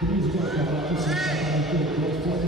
Please welcome Officer Secretary Bill Goldford.